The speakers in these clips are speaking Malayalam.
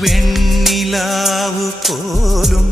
വെണ്ണിലാവ് പോലും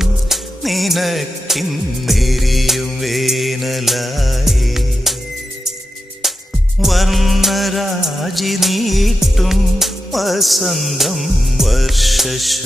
നിനക്കിന്നെരിയും വേനലായി. വർണരാജി നീട്ടും വസന്തം വർഷശോകമായി.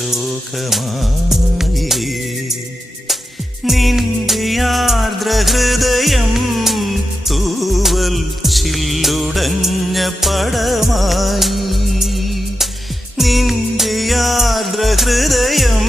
നിന്റെ ആർദ്രഹൃദയം തൂവൽ ചില്ലുടഞ്ഞ പടമായി ആർദ്രഹൃദയം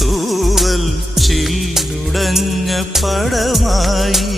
തൂവൽ ചില്ലുടഞ്ഞ പടമായി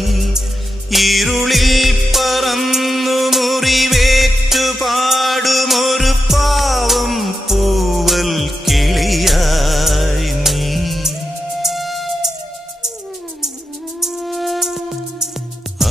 ഇരുളിൽ പറന്നു മുറിവേറ്റു പാടുമൊരു പാവം പൂവൽ കിളിയായി നീ.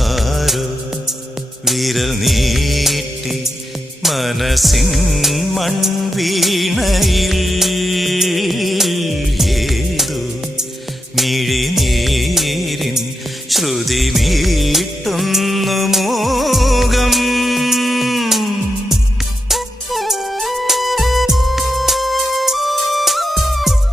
ആരോ വിരൽ നീട്ടി മനസ്സിൻ മൺവീണയിൽ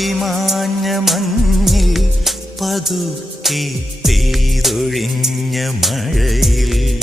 പാതിമാഞ്ഞ മഞ്ഞിൽ പതുക്കി പെയ്തൊഴിഞ്ഞ മഴയിൽ.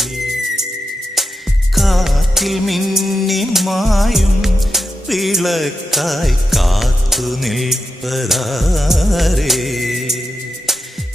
മിന്നി മായും വിളക്കായി കാത്തു നിൽപ്പതാരേ.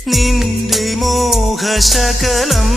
നിന്റെ മോഹശകലം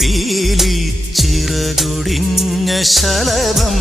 പീലി ചിറകുടിഞ്ഞ ശലഭം.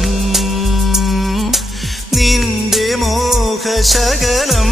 നിന്റെ മോഹശകലം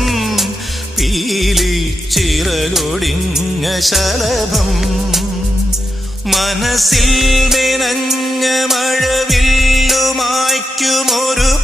പീലി ചിറകൊടിഞ്ഞ ശലഭം. മനസ്സിൽ നിനഞ്ഞ മഴവില്ലുമായ്ക്കുമൊരു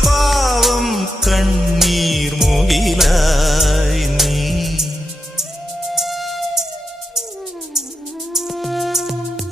പാവം കണ്ണീർ മുകിലായി നീ.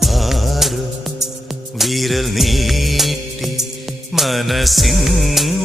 ആരോ വിരൽ നീട്ടി മനസ്സിൻ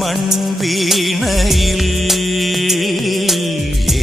മൺവീണയിൽ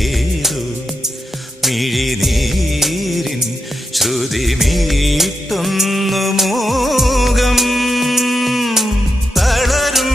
ഏതോ മിഴിനീരിൻ ശ്രുതി മീട്ടുന്നു മോകം. തളരും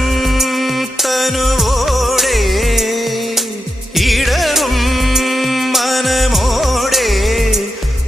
തനുവോടെ ഇടറും മനമോടെ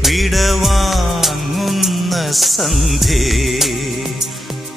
വിടവാങ്ങുന്ന സന്ധ്യേ.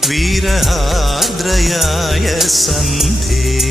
वीरहाद्रयाय सन्धे।